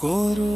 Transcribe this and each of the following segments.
করো।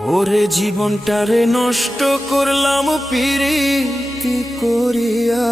ওরে জীবনটারে নষ্ট করলাম পিরিতি করিয়া।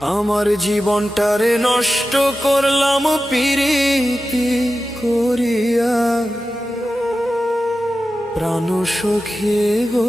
আমার জীবনটারে নষ্ট করলাম পিরিতি করিয়া। প্রাণ সখী গো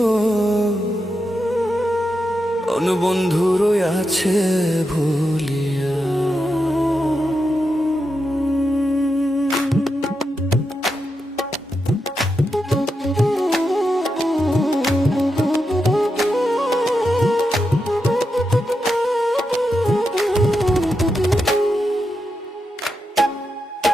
অনুবন্ধুর আছে ভুলিয়া।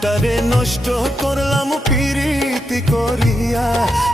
জীবনটারে নষ্ট করলাম পিরিতি করিয়া।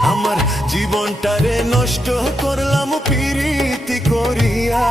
আমার জীবনটারে নষ্ট করলাম পিরিতি করিয়া।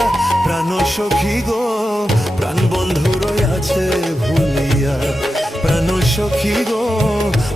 প্রাণ সখী গো, প্রাণ বন্ধু আছে ভুলিয়া। প্রাণ সখী গো,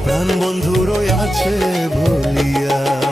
প্রাণ বন্ধু আছে ভুলিয়া।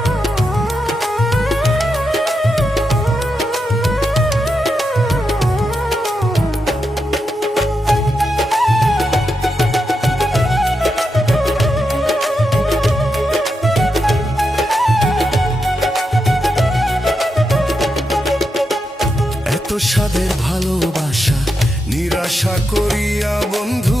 ভালোবাসা নিরাশা করিয়া বন্ধু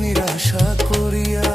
নিরাশা করিয়া।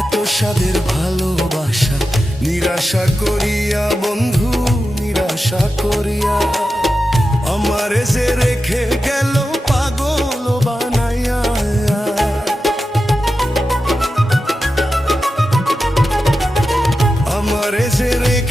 এত সাদের ভালোবাসা নিরাশা করিয়া বন্ধু নিরাশা করিয়া।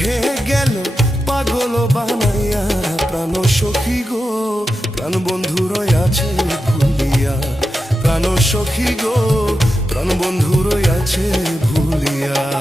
যে রেখে গেল পাগল বানাইয়া, প্রাণ সখী গো, প্রাণ বন্ধু আছে ভুলিয়া। প্রাণ সখী গো, প্রাণ বন্ধু আছে ভুলিয়া।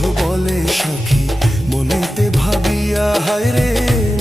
বিশ্ববন্ধু বলে সখী, মনেতে ভাবিয়া হায় রে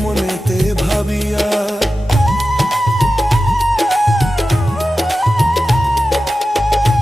মনেতে ভাবিয়া।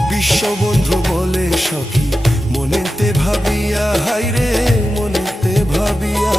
বিশ্ববন্ধু বলে সখী, মনেতে ভাবিয়া হায় রে মনেতে ভাবিয়া।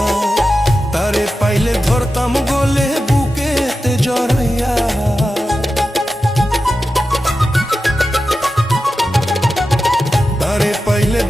তারে পাইলে ধরতাম গলে, বুকেতে জড়াইয়া।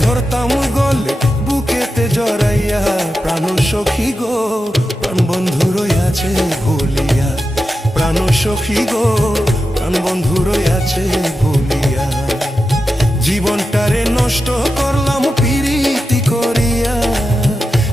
ধরতাম সখী গো, প্রাণ বন্ধু আছে ভুলিয়া। প্রাণ সখী গো, প্রাণ বন্ধু আছে ভুলিয়া। জীবনটারে নষ্ট করলাম পিরিতি করিয়া।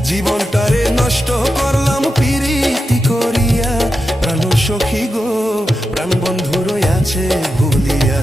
জীবনটারে নষ্ট করলাম পিরিতি করিয়া। প্রাণ সখী গো, প্রাণ বন্ধু আছে ভুলিয়া।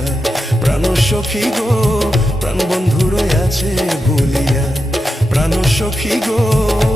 প্রাণ সখী গো, প্রাণ বন্ধু আছে ভুলিয়া। প্রাণ সখী গো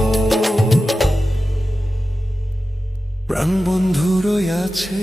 প্রাণ বন্ধুরই আছে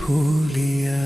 ভুলিয়া।